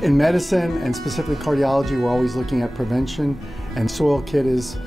In medicine and specifically cardiology, we're always looking at prevention, and SoilKit is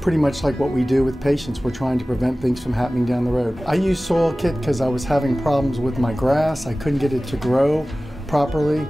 pretty much like what we do with patients. We're trying to prevent things from happening down the road. I use SoilKit because I was having problems with my grass. I couldn't get it to grow properly.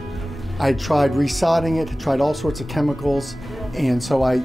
I tried resodding it, tried all sorts of chemicals, and so I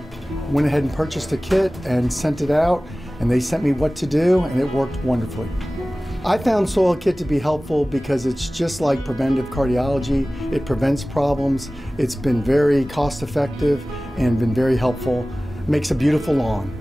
went ahead and purchased a kit and sent it out, and they sent me what to do, and it worked wonderfully. I found SoilKit to be helpful because it's just like preventive cardiology. It prevents problems. It's been very cost effective and been very helpful. Makes a beautiful lawn.